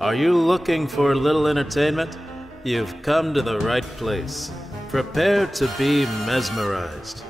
Are you looking for a little entertainment? You've come to the right place. Prepare to be mesmerized.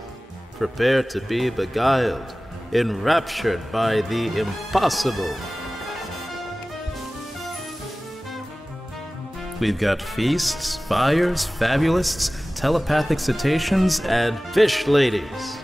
Prepare to be beguiled, enraptured by the impossible. We've got feasts, fires, fabulists, telepathic cetaceans, and fish ladies.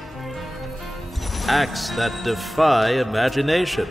Acts that defy imagination.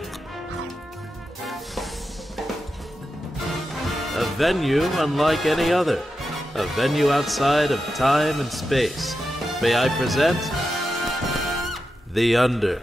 Venue unlike any other. A venue outside of time and space. May I present The Under.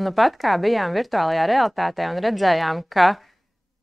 Nu, pat kā bijām virtuālajā realitātē un redzējām, ka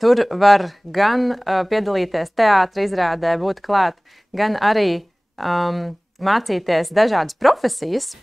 tur var gan uh, piedalīties teātris izrādē, būt klāt, gan arī um, mācīties dažādas profesijas.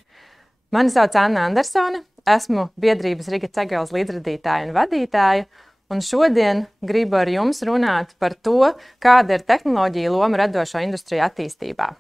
Mani sauc Anna Andersone, esmu biedrības Riga Cegels līdzradītāja un vadītāja. Un šodien gribu ar jums runāt par to, kāda ir tehnoloģija loma radošo industriju attīstībā.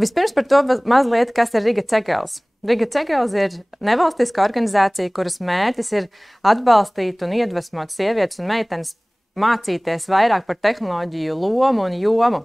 Vispirms par to mazliet, kas ir Riga Cegels. Riga Cegels ir nevalstiska organizācija, kuras mērķis ir atbalstīt un iedvesmot sievietes un meitenes mācīties vairāk par tehnoloģiju lomu un jomu.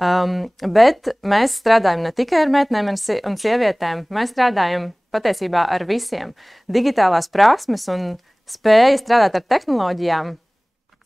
Um, bet mēs strādājam ne tikai ar meitenēm un sievietēm, mēs strādājam patiesībā ar visiem. Digitālās prasmes un spēja strādāt ar tehnoloģijām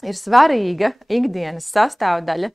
ir svarīga ikdienas sastāvdaļa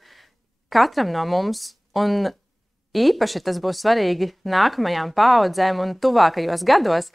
katram no mums. Un īpaši tas būs svarīgi nākamajām paudzēm un tuvākajos gados,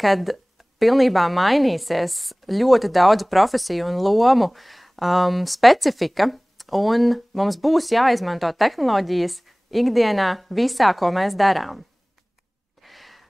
kad pilnībā mainīsies ļoti daudz profesiju un lomu um, specifika, un mums būs jāizmanto tehnoloģijas ikdienā visā, ko mēs darām.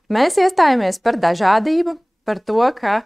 Mēs iestājāmies par dažādību, par to, ka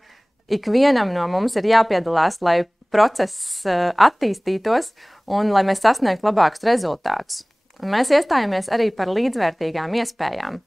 ikvienam no mums ir jāpiedalās, lai process uh, attīstītos un lai mēs sasniegtu labākus rezultātus. Un mēs iestājāmies arī par līdzvērtīgām iespējām.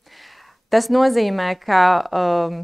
Tas nozīmē, ka um,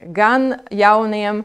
gan jauniem,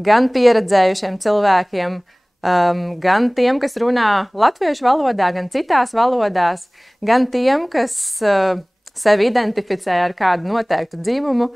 gan pieredzējušiem cilvēkiem, um, gan tiem, kas runā latviešu valodā, gan citās valodās, gan tiem, kas uh, sevi identificē ar kādu noteiktu dzimumu,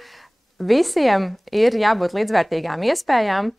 visiem ir jābūt līdzvērtīgām iespējām,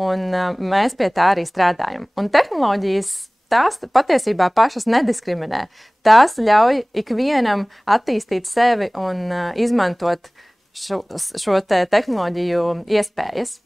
un uh, mēs pie tā arī strādājam. Un tehnoloģijas tās patiesībā pašas nediskriminē. Tās ļauj ikvienam attīstīt sevi un uh, izmantot šo, šo te tehnoloģiju iespējas.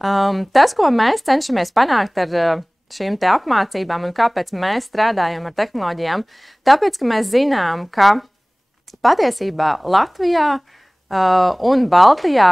Um, tas, ko mēs cenšamies panākt ar uh, šīm apmācībām un kāpēc mēs strādājam ar tehnoloģijām, tāpēc, ka mēs zinām, ka patiesībā Latvijā uh, un Baltijā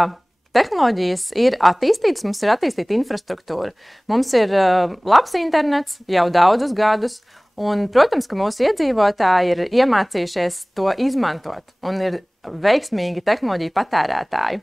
Tehnoloģijas ir attīstītas, mums ir attīstīta infrastruktūra. Mums ir uh, labs internets jau daudzus gadus, un, protams, ka mūsu iedzīvotāji ir iemācījušies to izmantot un ir veiksmīgi tehnoloģiju patērētāji.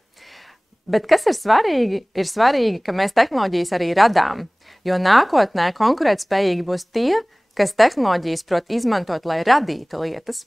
Bet kas ir svarīgi? Ir svarīgi, ka mēs tehnoloģijas arī radām, jo nākotnē konkurētspējīgi būs tie, kas tehnoloģijas prot izmantot, lai radītu lietas.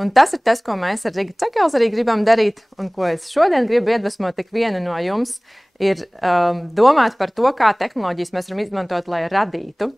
Un tas ir tas, ko mēs ar Riga Cekels arī gribam darīt, un ko es šodien gribu iedvesmot tik vienu no jums, ir um, domāt par to, kā tehnoloģijas mēs varam izmantot, lai radītu.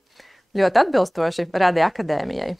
Ļoti atbilstoši Radi akadēmijai.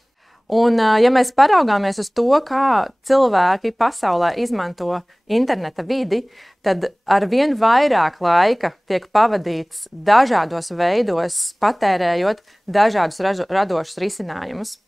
Un, ja mēs paraugāmies uz to, kā cilvēki pasaulē izmanto interneta vidi, tad ar vien vairāk laika tiek pavadīts dažādos veidos, patērējot dažādus ražo, radošus risinājumus.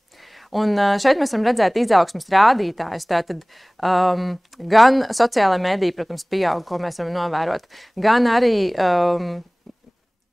Un šeit mēs varam redzēt izaugsmas rādītājus. Tātad um, gan sociālajā mēdī, protams, pieaug, ko mēs varam novērot, gan arī um,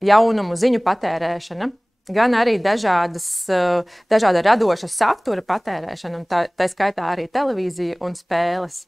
jaunumu ziņu patērēšana gan arī dažādas, eh, dažāda radoša satura patērēšana, un tā, tā skaitā arī televīzija un spēles.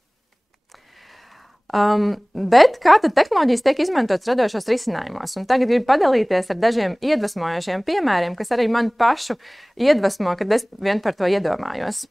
Um, bet kā tad tehnoloģijas tiek izmantotas radošos risinājumos? Un tagad gribu padalīties ar dažiem iedvesmojošiem piemēriem, kas arī man pašu iedvesmo, kad es vien par to iedomājos.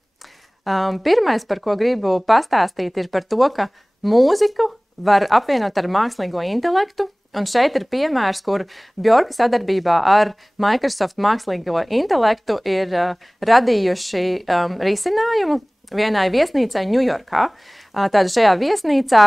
Um, pirmais, par ko gribu pastāstīt, ir par to, ka mūziku var apvienot ar mākslīgo intelektu Un šeit ir piemērs, kur Bjorka sadarbībā ar Microsoft mākslīgo intelektu ir uh, radījuši um, risinājumu vienai viesnīcai Ņujorkā. Uh, Tātad šajā viesnīcā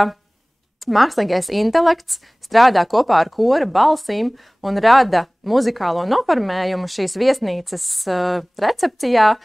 mākslīgais intelekts strādā kopā ar kora balsīm un rada muzikālo noformējumu šīs viesnīcas uh, recepcijā,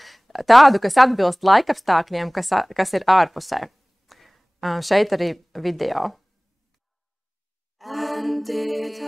tādu, kas atbilst laikapstākļiem, kas, kas ir ārpusē. Šeit arī video. And it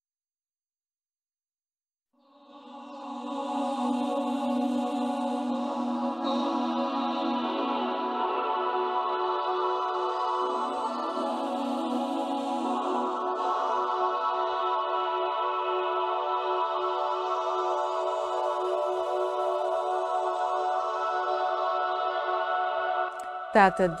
Tātad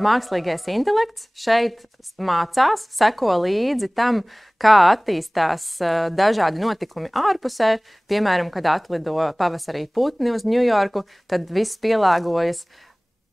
mākslīgais intelekts šeit mācās, seko līdzi tam, kā attīstās dažādi notikumi ārpusē. Piemēram, kad atlido pavasarī putni uz Ņujorku, tad viss pielāgojas.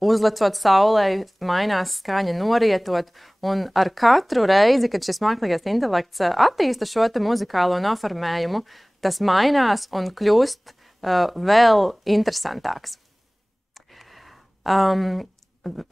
Uzlecot saulē, mainās skaņa, norietot. Un ar katru reizi, kad šis mākslīgais intelekts attīsta šo muzikālo noformējumu, tas mainās un kļūst uh, vēl interesantāks. Um,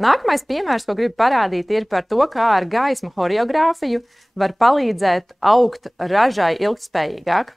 Nākamais piemērs, ko gribu parādīt, ir par to, kā ar gaismu choreogrāfiju var palīdzēt augt ražai ilgspējīgāk.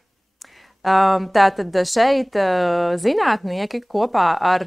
Um, tātad šeit uh, zinātnieki kopā ar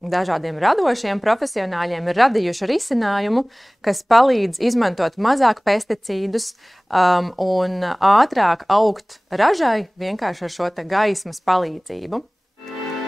dažādiem radošiem profesionāļiem ir radījuši risinājumu, kas palīdz izmantot mazāk pesticīdus um, un ātrāk augt ražai vienkārši ar šo gaismas palīdzību.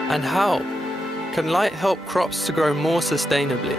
And how? Can light help crops to grow more sustainably?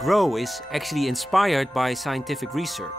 GROW is actually inspired by scientific research.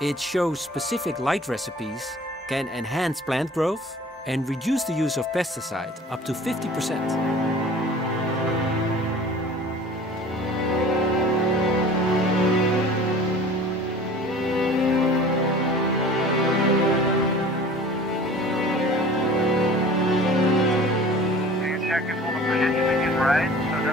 It shows specific light recipes can enhance plant growth and reduce the use of pesticide up to 50%.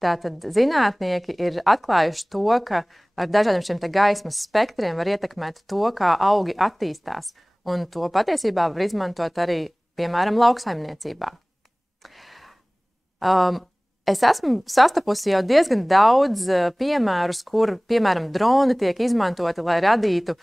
Tātad zinātnieki ir atklājuši to, ka ar dažādiem šiem gaismas spektriem var ietekmēt to, kā augi attīstās. Un to patiesībā var izmantot arī, piemēram, lauksaimniecībā. Um, es esmu sastapusi jau diezgan daudz uh, piemērus, kur, piemēram, droni tiek izmantoti, lai radītu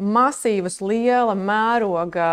masīvus, liela mēroga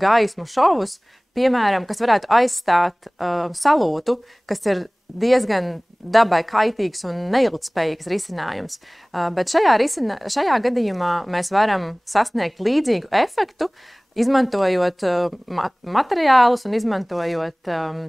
gaismu šovus, piemēram, kas varētu aizstāt uh, salūtu, kas ir diezgan dabai kaitīgs un neilgspējīgs risinājums. Uh, bet šajā, risina, šajā gadījumā mēs varam sasniegt līdzīgu efektu, izmantojot uh, materiālus un izmantojot um,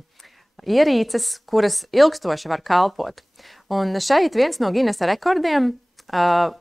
ierīces, kuras ilgstoši var kalpot. Un šeit viens no Guinness rekordiem. Uh,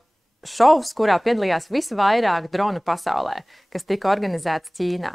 Šovs, kurā piedalījās visvairāk dronu pasaulē, kas tika organizēts Ķīnā.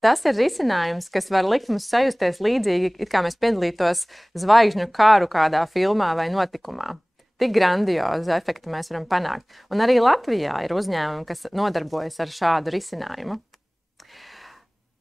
Tas ir risinājums, kas var likt mums sajusties līdzīgi, kā mēs piedalītos zvaigžņu kāru kādā filmā vai notikumā. Tik grandiozu efektu mēs varam panākt. Un arī Latvijā ir uzņēmumi, kas nodarbojas ar šādu risinājumu.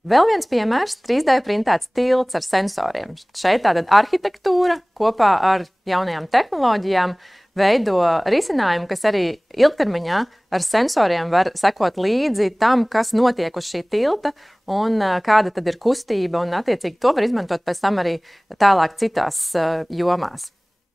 Vēl viens piemērs - 3D printēts tilts ar sensoriem. Šeit tātad arhitektūra kopā ar jaunajām tehnoloģijām veido risinājumu, kas arī ilgtermiņā ar sensoriem var sekot līdzi tam, kas notiek uz šī tilta un kāda tad ir kustība. Un, attiecīgi, to var izmantot pēc tam arī tālāk citās uh, jomās.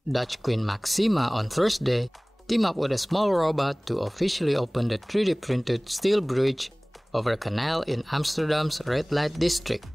Dutch Queen Maxima on Thursday teamed up with a small robot to officially open the 3D printed steel bridge over a canal in Amsterdam's red light district.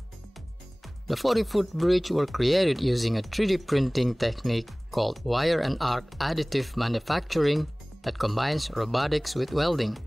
The 40 foot bridge were created using a 3D printing technique called wire and arc additive manufacturing that combines robotics with welding.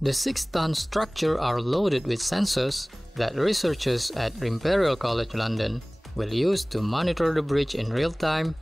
The 6 ton structure are loaded with sensors that researchers at Imperial College London will use to monitor the bridge in real time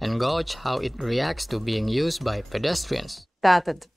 and gauge how it reacts to being used by pedestrians. Tātad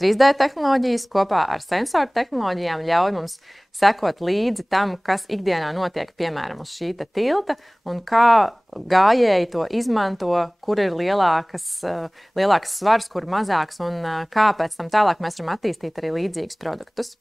3D tehnoloģijas kopā ar sensoru tehnoloģijām ļauj mums sekot līdzi tam, kas ikdienā notiek, piemēram, uz šī tilta, un kā gājēji to izmanto, kur ir lielākas, uh, lielāks svars, kur mazāks, un uh, kā pēc tam tālāk mēs varam attīstīt arī līdzīgus produktus.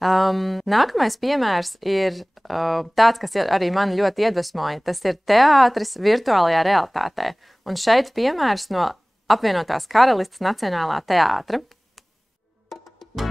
Um, nākamais piemērs ir uh, tāds, kas arī man ļoti iedvesmoja. Tas ir teātris virtuālajā realitātē. Un šeit piemērs no apvienotās karalistes Nacionālā teātra.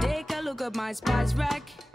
Take a look at my spice rack.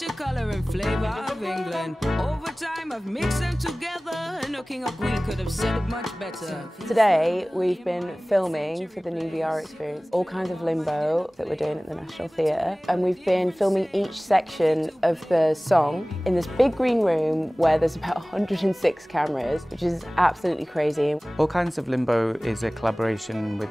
Each color and flavor of England. Over time, I've mixed them together, and no king or queen could have said it much better. Today, we've been filming for the new VR experience all kinds of limbo that we're doing at the National Theatre, and we've been filming each section of the song in this big green room where there's about 106 cameras, which is absolutely crazy. All kinds of limbo is a collaboration with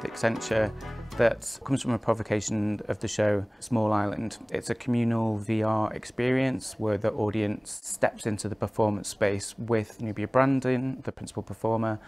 Accenture that comes from a provocation of the show Small Island. It's a communal VR experience where the audience steps into the performance space with Nubia Brandon, the principal performer,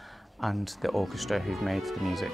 and the orchestra who've made the music.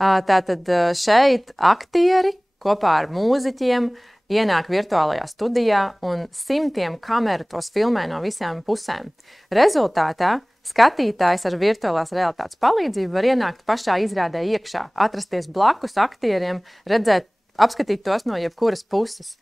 Tātad šeit aktieri kopā ar mūziķiem ienāk virtuālajā studijā un simtiem kameru tos filmē no visām pusēm. Rezultātā Skatītājs ar virtuālās realitātes palīdzību var ienākt pašā izrādē iekšā, atrasties blakus aktieriem, redzēt, apskatīt tos no jebkuras puses.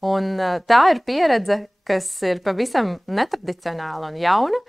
Un, tā ir pieredze, kas ir pavisam netradicionāla un jauna,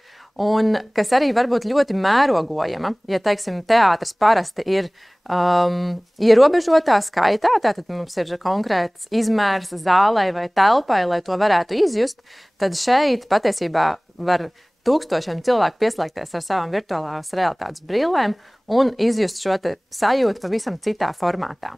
un kas arī var būt ļoti mērogojama. Ja, teiksim, teātris parasti ir um, ierobežotā skaitā, tad mums ir konkrēts izmērs zālē vai telpai, lai to varētu izjust, tad šeit patiesībā var tūkstošiem cilvēku pieslēgties ar savām virtuālās realitātes brillēm un izjust šo sajūtu pavisam citā formātā.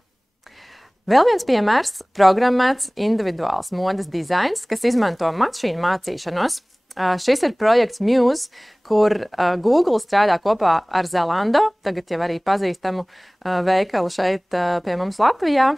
Vēl viens piemērs - programmēts individuāls modes dizains, kas izmanto mašīnu mācīšanos. Uh, šis ir projekts Muse, kur uh, Google strādā kopā ar Zelando, tagad jau arī pazīstamu uh, veikalu šeit pie mums Latvijā.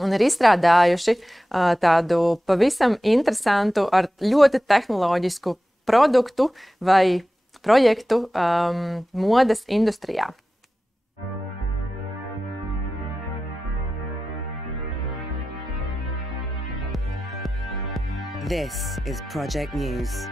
Un ir izstrādājuši tādu pavisam interesantu, ar ļoti tehnoloģisku produktu vai projektu um, modes industrijā. This is Project News,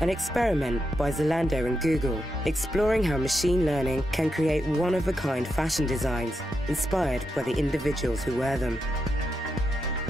an experiment by Zalando and Google, exploring how machine learning can create one-of-a-kind fashion designs inspired by the individuals who wear them.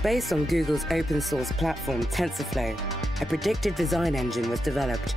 Based on Google's open source platform TensorFlow, a predictive design engine was developed.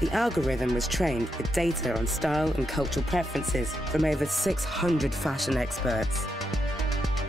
The algorithm was trained with data on style and cultural preferences from over 600 fashion experts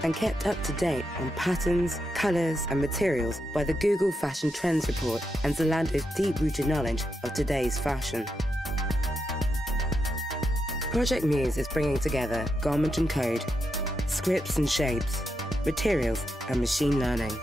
and kept up to date on patterns, colours and materials by the Google Fashion Trends Report and Zalando's deep-rooted knowledge of today's fashion. Project Muse is bringing together garment and code, scripts and shapes, materials and machine learning.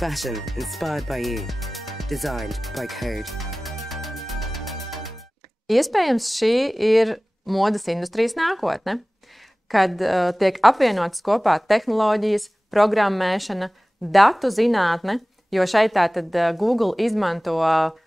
Fashion inspired by you, designed by code. Iespējams, šī ir modes industrijas nākotne, kad uh, tiek apvienotas kopā tehnoloģijas, programmēšana, datu zinātne, jo šeit tātad uh, Google izmanto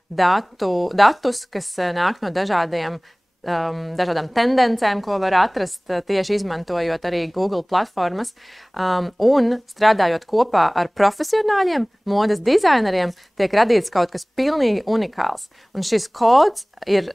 datu, datus, kas uh, nāk no dažādiem um, dažādām tendencēm, ko var atrast uh, tieši izmantojot arī Google platformas. Um, un strādājot kopā ar profesionāļiem, modes dizaineriem, tiek radīts kaut kas pilnīgi unikāls. Un šis kods ir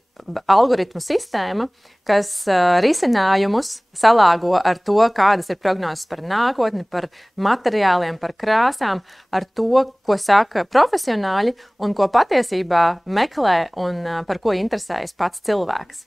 algoritmu sistēma, kas uh, risinājumus salāgo ar to, kādas ir prognozes par nākotni, par materiāliem, par krāsām, ar to, ko saka profesionāļi un ko patiesībā meklē un uh, par ko interesējas pats cilvēks.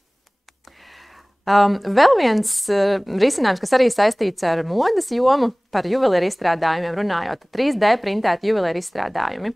Um, vēl viens uh, risinājums, kas arī saistīts ar modes jomu, par juvelieru izstrādājumiem, runājot, 3D printēti juvelieru izstrādājumi.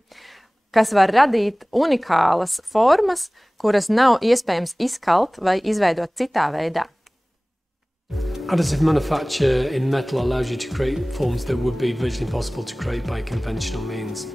Kas var radīt unikālas formas, kuras nav iespējams izkalt vai izveidot citā veidā. Additive manufacture in metal allows you to create forms that would be virtually impossible to create by conventional means.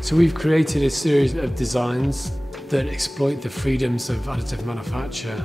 So we've created a series of designs that exploit the freedoms of additive manufacture.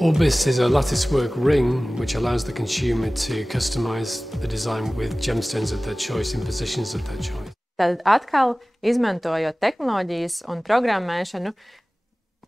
Orbis is a latticework ring which allows the consumer to customize the design with gemstones of their choice in positions of their choice. Tad atkal izmantojot tehnoloģijas un programmēšanu,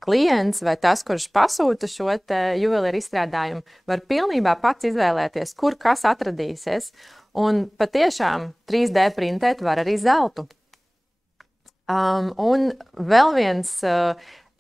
klients vai tas, kurš pasūta šo juvelieru izstrādājumu, var pilnībā pats izvēlēties, kur kas atradīsies. Un patiešām 3D printēt var arī zeltu. Um, un vēl viens uh,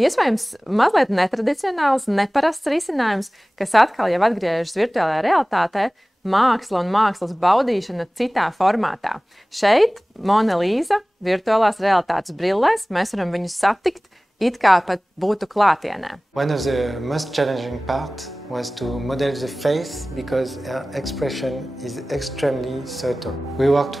iespējams mazliet netradicionāls, neparasts risinājums, kas atkal jau atgriežas virtuālajā realitātē, māksla un mākslas baudīšana citā formātā. Šeit Monelīza virtuālās realitātes brillēs mēs varam viņu satikt, it kā pat būtu klātienē. One of the most challenging part was to model the face because her expression is extremely subtle. We worked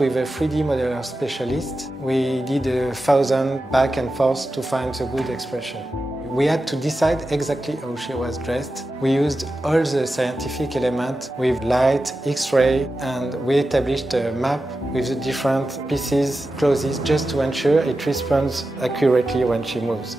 with a 3D modeler specialist. We did a thousand back and forth to find the good expression. We had to decide exactly how she was dressed. We used all the scientific elements with light, X-ray, and we established a map with the different pieces, clothes, just to ensure it responds accurately when she moves.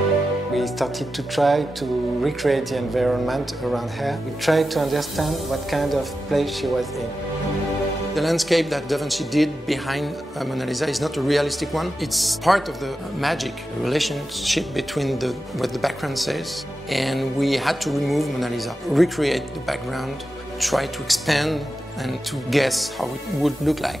We started to try to recreate the environment around her. We tried to understand what kind of place she was in. The landscape that Da Vinci did behind uh, Mona Lisa is not a realistic one. It's part of the uh, magic relationship between the, what the background says. And we had to remove Mona Lisa, recreate the background, try to expand and to guess how it would look like.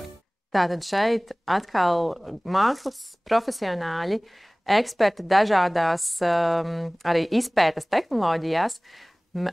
Tātad šeit atkal mākslas profesionāļi, eksperti dažādās um, arī izpētes tehnoloģijās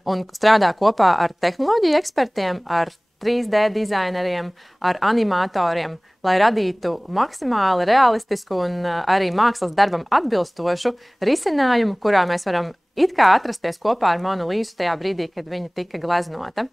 un strādā kopā ar tehnoloģiju ekspertiem, ar 3D dizaineriem, ar animatoriem, lai radītu maksimāli realistisku un uh, arī mākslas darbam atbilstošu risinājumu, kurā mēs varam it kā atrasties kopā ar Monu Līsu tajā brīdī, kad viņa tika gleznota.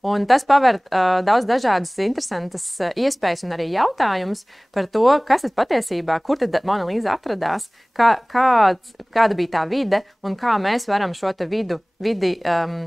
Un tas paver uh, daudz dažādas interesantas uh, iespējas un arī jautājumus par to, kas ir patiesībā, kur tad Mona Līza atradās, kā, kā, kāda bija tā vide un kā mēs varam šo vidu, vidi um,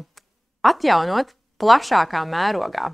atjaunot plašākā mērogā.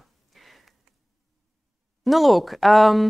Nu, lūk, um,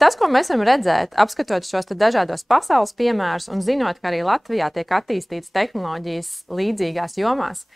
tas, ko mēs varam redzēt, apskatot šos dažādos pasaules piemērus un zinot, ka arī Latvijā tiek attīstītas tehnoloģijas līdzīgās jomās,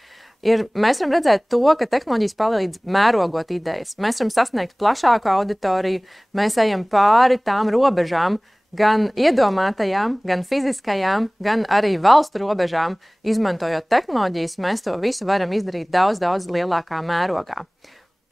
ir, mēs varam redzēt to, ka tehnoloģijas palīdz mērogot idejas. Mēs varam sasniegt plašāku auditoriju, mēs ejam pāri tām robežām, gan iedomātajām, gan fiziskajām, gan arī valstu robežām, izmantojot tehnoloģijas, mēs to visu varam izdarīt daudz, daudz lielākā mērogā.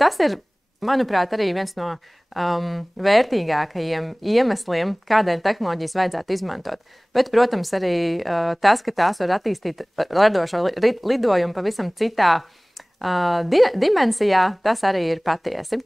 Tas ir, manuprāt, arī viens no um, vērtīgākajiem iemesliem, kādēļ tehnoloģijas vajadzētu izmantot. Bet, protams, arī uh, tas, ka tās var attīstīt radošo li lidojumu pavisam citā uh, di dimensijā, tas arī ir patiesi.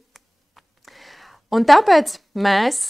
Un tāpēc mēs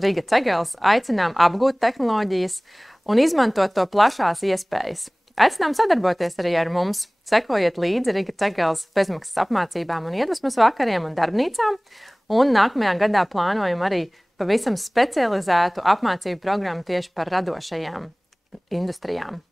Riga Cegels aicinām apgūt tehnoloģijas un izmantot to plašās iespējas. Aicinām sadarboties arī ar mums, sekojiet līdzi Riga Cegels bezmaksas apmācībām un iedvesmas vakariem un darbnīcām, un nākamajā gadā plānojam arī pavisam specializētu apmācību programmu tieši par radošajām industrijām.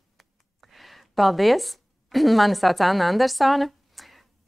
Paldies! Mani sauc Anna Andersone,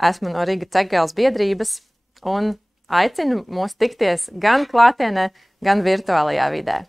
esmu no Riga Cegels biedrības un aicinu mūs tikties gan klātienē, gan virtuālajā vidē.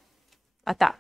Atā!